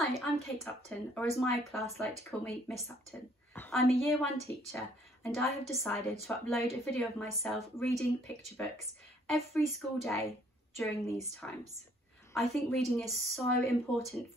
Hi, I'm Kate Upton, or as my class like to call me, Miss Upton. I'm a year one teacher and I have decided to upload a video of myself reading picture books every school day during these times. I think reading is so important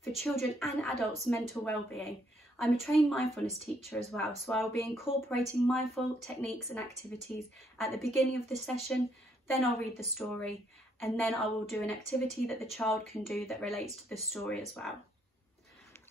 for children and adults' mental well-being. I'm a trained mindfulness teacher as well, so I will be incorporating mindful techniques and activities at the beginning of the session, then I'll read the story, and then I will do an activity that the child can do that relates to the story as well.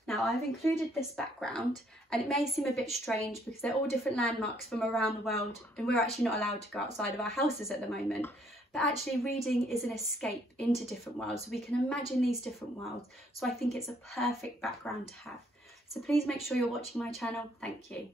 Now I've included this background and it may seem a bit strange because they're all different landmarks from around the world and we're actually not allowed to go outside of our houses at the moment. But actually reading is an escape into different worlds. So we can imagine these different worlds. So I think it's a perfect background to have. So please make sure you're watching my channel. Thank you.